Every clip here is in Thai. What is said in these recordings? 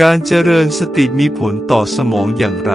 การเจริญสติมีผลต่อสมองอย่างไร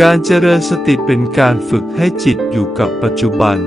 การเจริญสติเป็นการฝึกให้จิตอยู่กับปัจจุบัน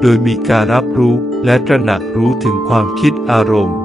โดยมีการรับรู้และตระหนักรู้ถึงความคิดอารมณ์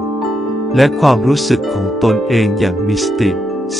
และความรู้สึกของตนเองอย่างมีสติ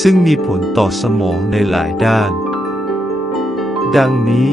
ซึ่งมีผลต่อสมองในหลายด้าน ดังนี้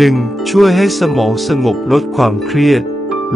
1. ช่วยให้สมองสงบลดความเครียด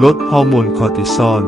ลดฮอร์โมนคอร์ติซอล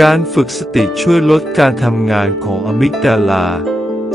การฝึกสติช่วยลดการทำงานของอะมิกดาลา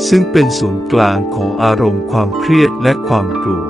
ซึ่งเป็นศูนย์กลางของอารมณ์ความเครียดและความกลัว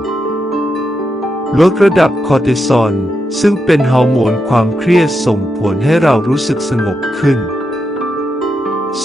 ลดระดับคอร์ติซอลซึ่งเป็นฮอร์โมนความเครียดส่งผลให้เรารู้สึกสงบขึ้น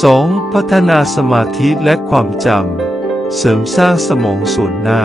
2. พัฒนาสมาธิและความจำ เสริมสร้างสมองส่วนหน้า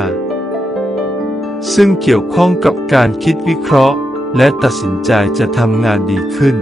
ซึ่งเกี่ยวข้องกับการคิดวิเคราะห์ และตัดสินใจจะทำงานดีขึ้น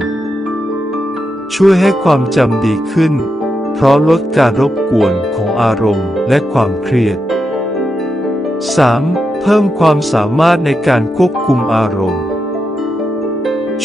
ช่วยให้ความจำดีขึ้น เพราะลดการรบกวนของอารมณ์และความเครียด 3. เพิ่มความสามารถในการควบคุมอารมณ์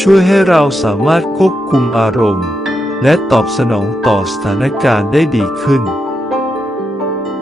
ช่วยให้เราสามารถควบคุมอารมณ์ และตอบสนองต่อสถานการณ์ได้ดีขึ้น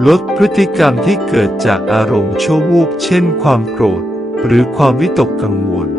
ลดพฤติกรรมที่เกิดจากอารมณ์ชั่ววูบเช่นความโกรธ หรือความวิตกกังวล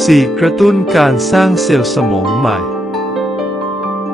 4. กระตุ้นการสร้างเซลล์สมองใหม่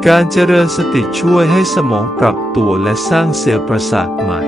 การเจริญสติช่วยให้สมองปรับตัวและสร้างเซลล์ประสาทใหม่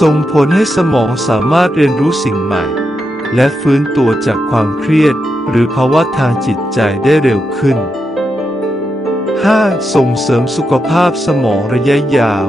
ส่งผลให้สมองสามารถเรียนรู้สิ่งใหม่ และฟื้นตัวจากความเครียด หรือภาวะทางจิตใจได้เร็วขึ้น 5. ส่งเสริมสุขภาพสมองระยะยาว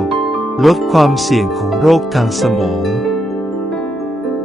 ลดความเสี่ยงของโรคทางสมอง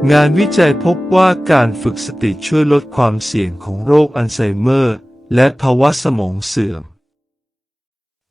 งานวิจัยพบว่าการฝึกสติช่วยลดความเสี่ยงของโรคอัลไซเมอร์ และภาวะสมองเสื่อม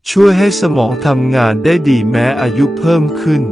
ช่วยให้สมองทำงานได้ดีแม้อายุเพิ่มขึ้น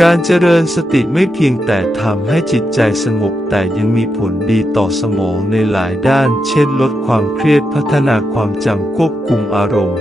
การเจริญสติไม่เพียงแต่ทำให้จิตใจสงบแต่ยังมีผลดีต่อสมองในหลายด้าน เช่นลดความเครียดพัฒนาความจำควบคุมอารมณ์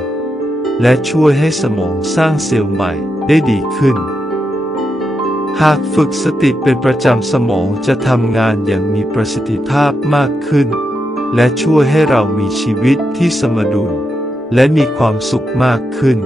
และช่วยให้สมองสร้างเซลล์ใหม่ได้ดีขึ้น หากฝึกสติเป็นประจำสมองจะทำงานอย่างมีประสิทธิภาพมากขึ้น และช่วยให้เรามีชีวิตที่สมดุล และมีความสุขมากขึ้น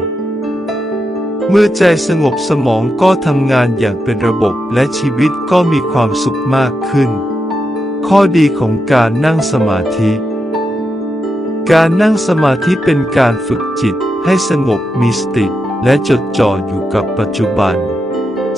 เมื่อใจสงบสมองก็ทำงานอย่างเป็นระบบและชีวิตก็มีความสุขมากขึ้น ข้อดีของการนั่งสมาธิ การนั่งสมาธิเป็นการฝึกจิตให้สงบมีสติและจดจ่ออยู่กับปัจจุบัน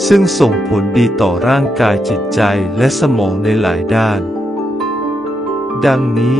ซึ่งส่งผลดีต่อร่างกายจิตใจและสมองในหลายด้าน ดังนี้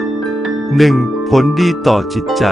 1. ผลดีต่อจิตใจ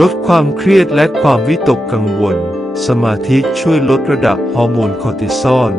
ลดความเครียดและความวิตกกังวล สมาธิช่วยลดระดับฮอร์โมนคอร์ติซอล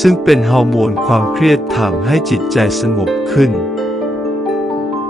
ซึ่งเป็นฮอร์โมนความเครียดทำให้จิตใจสงบขึ้น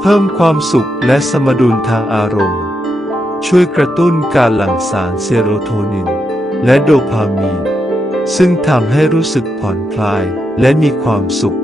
เพิ่มความสุขและสมดุลทางอารมณ์ ช่วยกระตุ้นการหลั่งสารเซโรโทนิน และโดพามีน ซึ่งทำให้รู้สึกผ่อนคลายและมีความสุข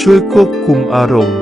ช่วยควบคุมอารมณ์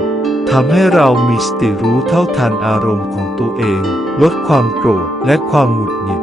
ทำให้เรามีสติรู้เท่าทันอารมณ์ของตัวเอง ลดความโกรธและความหงุดหงิด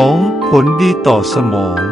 2. ผลดีต่อสมอง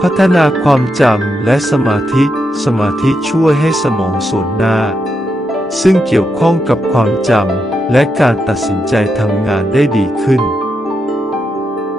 พัฒนาความจำและสมาธิ สมาธิช่วยให้สมองส่วนหน้า ซึ่งเกี่ยวข้องกับความจำและการตัดสินใจทำงานได้ดีขึ้น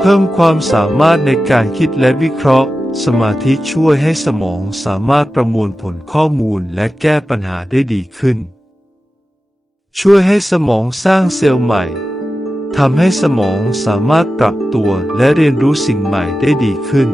พิ่มความสามารถในการคิดและวิเคราะห์ สมาธิช่วยให้สมองสามารถประมวลผลข้อมูลและแก้ปัญหาได้ดีขึ้น ช่วยให้สมองสร้างเซลล์ใหม่ทำให้สมองสามารถปรับตัวและเรียนรู้สิ่งใหม่ได้ดีขึ้น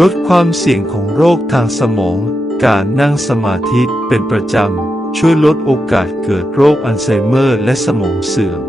ลดความเสี่ยงของโรคทางสมอง การนั่งสมาธิเป็นประจำ ช่วยลดโอกาสเกิดโรคอัลไซเมอร์และสมองเสื่อม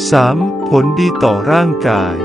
3. ผลดีต่อร่างกาย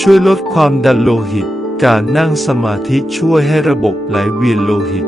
ช่วยลดความดันโลหิต การนั่งสมาธิช่วยให้ระบบไหลเวียนโลหิต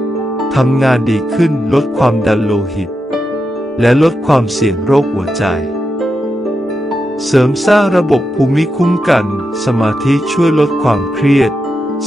ทำงานดีขึ้นลดความดันโลหิต และลดความเสี่ยงโรคหัวใจ เสริมสร้างระบบภูมิคุ้มกัน สมาธิช่วยลดความเครียด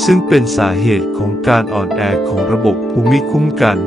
ซึ่งเป็นสาเหตุของการอ่อนแอของระบบภูมิคุ้มกัน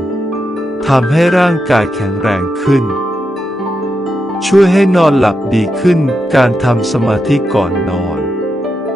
ทำให้ร่างกายแข็งแรงขึ้น ช่วยให้นอนหลับดีขึ้น การทำสมาธิก่อนนอน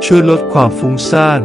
ช่วยลดความฟุ้งซ่าน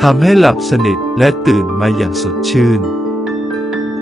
ทำให้หลับสนิทและตื่นมาอย่างสดชื่น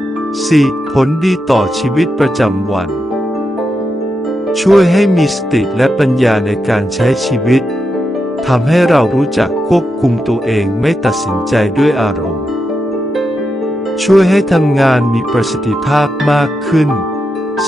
4. ผลดีต่อชีวิตประจำวัน ช่วยให้มีสติและปัญญาในการใช้ชีวิตทำให้เรารู้จักควบคุมตัวเองไม่ตัดสินใจด้วยอารมณ์ ช่วยให้ทำงานมีประสิทธิภาพมากขึ้น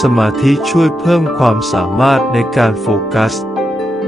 สมาธิช่วยเพิ่มความสามารถในการโฟกัส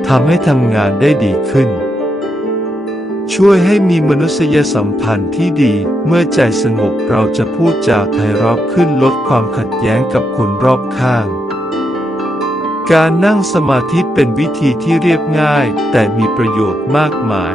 ทำให้ทำงานได้ดีขึ้น ช่วยให้มีมนุษยสัมพันธ์ที่ดี เมื่อใจสงบเราจะพูดจาไพเราะขึ้นลดความขัดแย้งกับคนรอบข้าง การนั่งสมาธิเป็นวิธีที่เรียบง่าย แต่มีประโยชน์มากมาย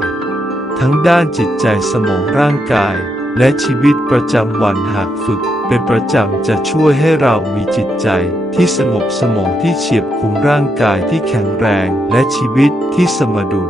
ทั้งด้านจิตใจสมองร่างกาย และชีวิตประจำวันหากฝึกเป็นประจำจะช่วยให้เรามีจิตใจที่สงบสมองที่เฉียบคุมร่างกายที่แข็งแรงและชีวิตที่สมดุล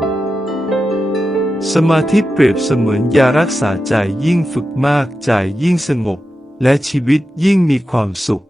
สมาธิเปรียบเสมือนยารักษาใจยิ่งฝึกมากใจยิ่งสงบ และชีวิตยิ่งมีความสุข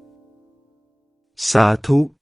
สาธุ